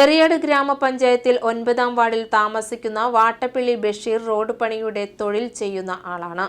എറിയാട് ഗ്രാമപഞ്ചായത്തിൽ ഒൻപതാം വാർഡിൽ താമസിക്കുന്ന വാട്ടപ്പിള്ളി ബഷീർ റോഡ് പണിയുടെ തൊഴിൽ ചെയ്യുന്ന ആളാണ്.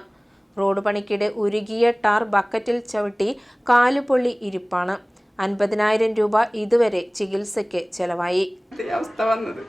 റോഡ് പണിക്കിടെ ഉരുകിയ ടാർ ബക്കറ്റിൽ ചവിട്ടി കാലുപൊള്ളി ഇരിപ്പാണ്. അൻപതിനായിരം രൂപ ഇതുവരെ ചികിത്സയ്ക്ക് ചെലവായി. അവസ്ഥ വന്നത്.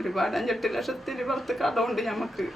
ഒരുപാട് അഞ്ചെട്ട് ലക്ഷത്തിന് പുറത്ത് കടമുണ്ട് ഞമ്മക്ക്.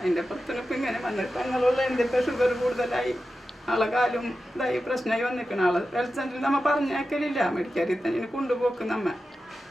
അതിന്റെ ഇങ്ങനെ വന്നിട്ട് തങ്ങളുള്ള എന്തൊക്കെ ഷുഗർ കൂടുതലായി? ആളെ കാലും ഇതായി പ്രശ്നമായി വന്നിരിക്കണം ആൾ. ഹെൽത്ത് സെന്ററിൽ നമ്മൾ പറഞ്ഞേക്കലില്ല മെഡിക്കലിൽ തന്നെ കൊണ്ടുപോക്കും നമ്മ.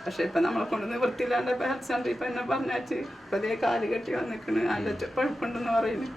പക്ഷെ ഇപ്പം നമ്മളെ കൊണ്ട് നിവൃത്തിയില്ലാണ്ട് ഇപ്പം ഹെൽത്ത് സെന്ററിൽ ഇപ്പം എന്നെ പറഞ്ഞാച്ച് ഇപ്പം അതേ കാൽ കെട്ടി വന്നിക്കണ് അതിന്റെ പഴുപ്പുണ്ടെന്ന് പറയുന്നു.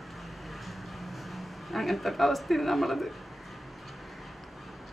അങ്ങനത്തെ അവസ്ഥയിൽ നമ്മളത്.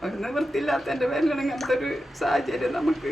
ഒരു നിവൃത്തിയില്ലാത്തതിന്റെ പേരിലാണ് ഇങ്ങനത്തെ ഒരു സാഹചര്യം നമുക്ക്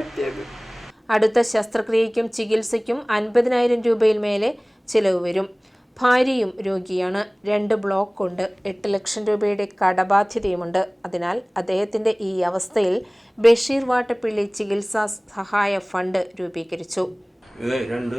എത്തിയത്. അടുത്ത ശസ്ത്രക്രിയയ്ക്കും ചികിത്സയ്ക്കും അൻപതിനായിരം രൂപയിൽ മേലെ ചിലവ് വരും. ഭാര്യയും രോഗിയാണ്. രണ്ട് ബ്ലോക്ക് ഉണ്ട്. എട്ട് ലക്ഷം രൂപയുടെ കടബാധ്യതയുമുണ്ട്. അതിനാൽ അദ്ദേഹത്തിന്റെ ഈ അവസ്ഥയിൽ ബഷീർ വാട്ടപ്പിള്ളി ചികിത്സാ സഹായ ഫണ്ട് രൂപീകരിച്ചു. ഇത് രണ്ട്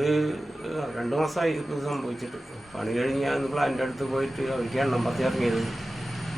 രണ്ട് മാസമായി ഇത് സംഭവിച്ചിട്ട്. പണി കഴിഞ്ഞ് ഞാൻ പ്ലാന്റെ അടുത്ത് പോയിട്ട് അവർക്ക് എണ്ണം പത്തി ഇറങ്ങിയത്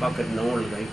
ബക്കറ്റിന്റെ മുകളിലായി.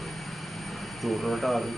ചൂടിനോട്ട് ആറ്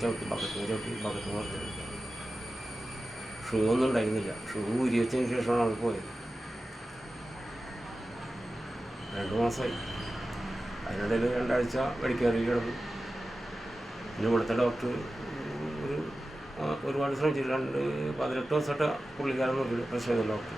ചവിട്ടി ബക്കറ്റ് ചവിട്ടി ബക്കറ്റ് മറിഞ്ഞു ഷൂ ഒന്നും ഉണ്ടായിരുന്നില്ല. ഷൂ ഊരി വെച്ചതിന് ശേഷമാണ് അവിടെ പോയത്. രണ്ട് മാസമായി. അതിനിടയിൽ രണ്ടാഴ്ച മെഡിക്കൽ കിടന്നു. പിന്നെ ഇവിടുത്തെ ഡോക്ടർ ഒരു ഒരുപാട് ശ്രമിച്ചു രണ്ട് പതിനെട്ട് ദിവസമായിട്ട് പുള്ളിക്കാരൻ നോക്കി പ്രശ്നം ഇല്ല ഡോക്ടർ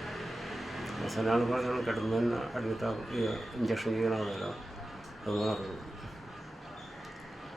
അവസാനമാണ് പറഞ്ഞത് കിടന്ന് തന്നെ അഡ്മിറ്റ് ആകും ഇഞ്ചക്ഷൻ ചെയ്യണമെന്നല്ല അത് മാറും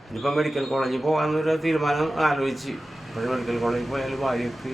ഇനിയിപ്പോൾ മെഡിക്കൽ കോളേജിൽ പോകാമെന്നൊരു തീരുമാനം ആലോചിച്ച്. പക്ഷേ മെഡിക്കൽ കോളേജിൽ പോയാൽ ഭാര്യയ്ക്ക്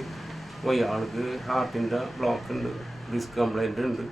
പോയി. ആൾക്ക് ഹാർട്ടിന്റെ ബ്ലോക്ക് ഉണ്ട് ഡിസ്ക് കംപ്ലൈന്റ് ഉണ്ട്.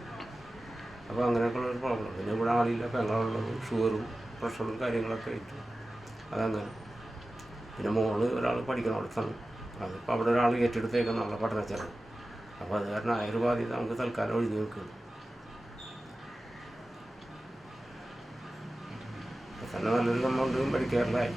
അപ്പോൾ അങ്ങനെയൊക്കെയുള്ള ഒരു പ്രോബ്ലം. പിന്നെ ഇവിടെ ആളില്ല പെങ്ങളുള്ളത് ഷുഗറും പ്രഷറും കാര്യങ്ങളൊക്കെ ആയിട്ട് അതങ്ങനെ. പിന്നെ മോൾ ഒരാൾ പഠിക്കണം അടുത്താണ് അതിപ്പോൾ അവിടെ ഒരാൾ ഏറ്റെടുത്തേക്കുന്ന നല്ല പഠനച്ചാണ് അപ്പോൾ അത് കാരണം ആ ഒരു ബാധ്യത നമുക്ക് തൽക്കാലം ഒഴിഞ്ഞു നിൽക്കുന്നു തന്നെ നല്ലൊരു എമൗണ്ട് പഠിക്കാറില്ലായി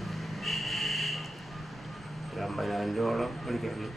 ഒരു അമ്പതിനായിരം രൂപയോളം മെഡിക്കറിൽ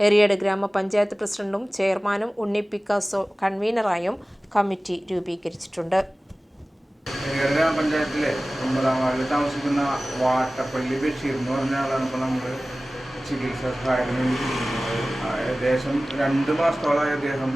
എറിയട് ഗ്രാമപഞ്ചായത്ത് പ്രസിഡന്റും ചെയർമാനും ഉണ്ണി പിക്കാസോ കൺവീനറായും കമ്മിറ്റി രൂപീകരിച്ചിട്ടുണ്ട് ഗ്രാമപഞ്ചായത്തിലെ ഒമ്പതാം വാർഡിൽ താമസിക്കുന്ന വാട്ടപ്പള്ളി ബഷീർ എന്ന് പറഞ്ഞ ആളാണ് ഇപ്പോൾ നമ്മൾ ചികിത്സ. ആ, ഏകദേശം രണ്ട് മാസത്തോളമായി അദ്ദേഹം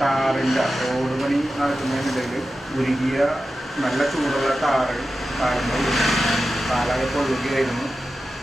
ടാറിന്റെ റോഡ് പണി നടക്കുന്നതിനിടയിൽ ഉരുകിയ നല്ല ചൂടുള്ള ടാറ് കാലുമ്പോൾ കാലാകെ പൊള്ളുകയായിരുന്നു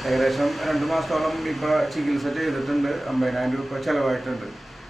ഏകദേശം രണ്ട് മാസത്തോളം ഇപ്പോൾ ചികിത്സ ചെയ്തിട്ടുണ്ട്. അമ്പതിനായിരം രൂപ ചിലവായിട്ടുണ്ട്.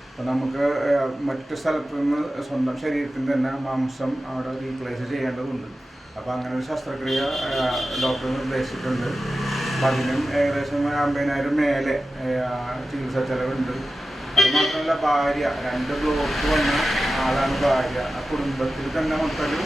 അപ്പോൾ നമുക്ക് മറ്റു സ്ഥലത്തു നിന്ന് സ്വന്തം ശരീരത്തിൽ തന്നെ മാംസം അവിടെ റീപ്ലേസ് ചെയ്യേണ്ടതുണ്ട്. അപ്പോൾ അങ്ങനെ ഒരു ശസ്ത്രക്രിയ ഡോക്ടർ നിർദ്ദേശിച്ചിട്ടുണ്ട്. അപ്പം അതിനും ഏകദേശം അമ്പതിനായിരം മേലെ ചികിത്സ ചെലവുണ്ട്. അത് മാത്രമല്ല ഭാര്യ രണ്ട് ബ്ലോക്ക് വന്ന ആളാണ് ഭാര്യ. ആ കുടുംബത്തിൽ തന്നെ മൊത്തം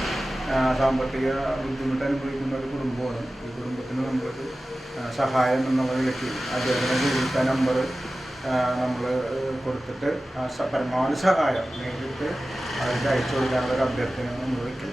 സാമ്പത്തിക ബുദ്ധിമുട്ട് അനുഭവിക്കുന്ന ഒരു കുടുംബമാണ്. ഈ കുടുംബത്തിന് നമ്മളൊരു സഹായം എന്നുള്ള നിലയ്ക്ക് അദ്ദേഹത്തിന്റെ ജീവിത നമ്പർ നമ്മൾ കൊടുത്തിട്ട് ആ പരമാവധി സഹായം നേരിട്ട് അവർക്ക് അയച്ചു കൊടുക്കാനുള്ള ഒരു അഭ്യർത്ഥന നമ്മൾ വയ്ക്കും